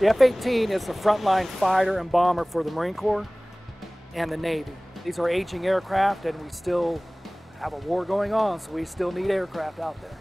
The F-18 is the frontline fighter and bomber for the Marine Corps and the Navy. These are aging aircraft and we still have a war going on, so we still need aircraft out there.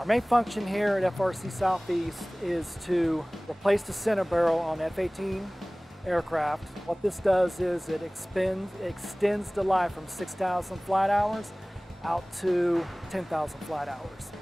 Our main function here at FRC Southeast is to replace the center barrel on F-18 aircraft. What this does is it expends, extends the life from 6,000 flight hours out to 10,000 flight hours.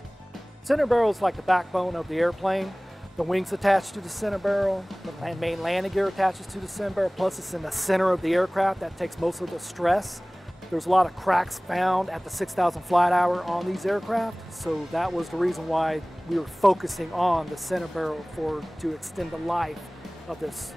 Center barrel is like the backbone of the airplane. The wings attached to the center barrel, the main landing gear attaches to the center barrel, plus it's in the center of the aircraft that takes most of the stress. There's a lot of cracks found at the 6,000 flight hour on these aircraft, so that was the reason why we were focusing on the center barrel for to extend the life of this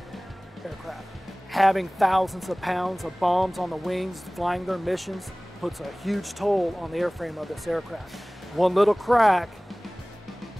aircraft. Having thousands of pounds of bombs on the wings flying their missions puts a huge toll on the airframe of this aircraft. One little crack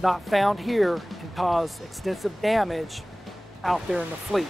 not found here cause extensive damage out there in the fleet.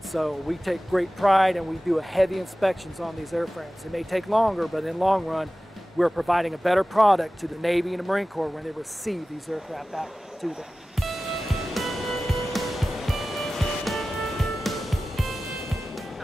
So we take great pride and we do a heavy inspections on these airframes. It may take longer, but in long run, we're providing a better product to the Navy and the Marine Corps when they receive these aircraft back to them.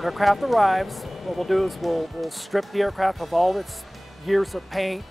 Aircraft arrives, what we'll do is we'll, we'll strip the aircraft of all its years of paint,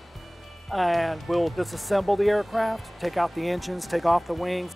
and we'll disassemble the aircraft, take out the engines, take off the wings.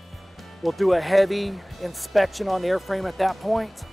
We'll do a heavy inspection on the airframe at that point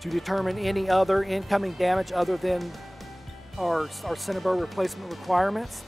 to determine any other incoming damage other than our, our replacement requirements.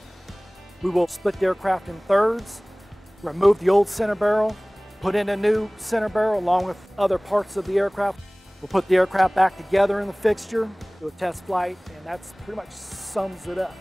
We will split the aircraft in thirds, remove the old center barrel, put in a new center barrel along with other parts of the aircraft. We'll put the aircraft back together in the fixture, do a test flight, and that's pretty much sums it up.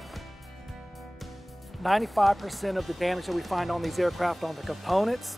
95% of the damage that we find on these aircraft on the components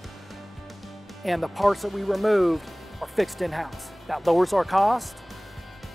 and the parts that we removed are fixed in-house. That lowers our cost,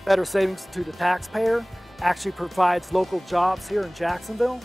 better savings to the taxpayer, actually provides local jobs here in Jacksonville.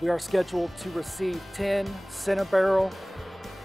We are scheduled to receive 10 center barrel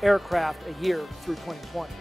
aircraft a year through 2020.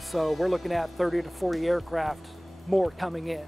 So we're looking at 30 to 40 aircraft more coming in.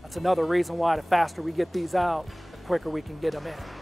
That's another reason why the faster we get these out, the quicker we can get them in.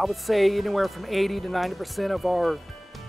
I would say anywhere from 80 to 90% of our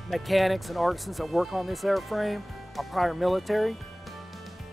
mechanics and artisans that work on this airframe are prior military,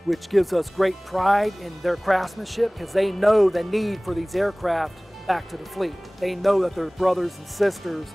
which gives us great pride in their craftsmanship because they know the need for these aircraft back to the fleet. They know that their brothers and sisters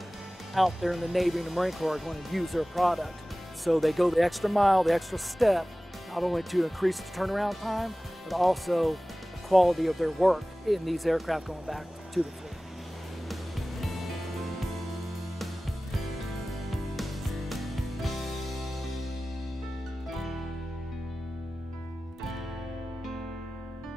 out there in the Navy and the Marine Corps are going to use their product. So they go the extra mile, the extra step, not only to increase the turnaround time, but also the quality of their work in these aircraft going back to the fleet.